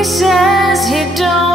he says he don't.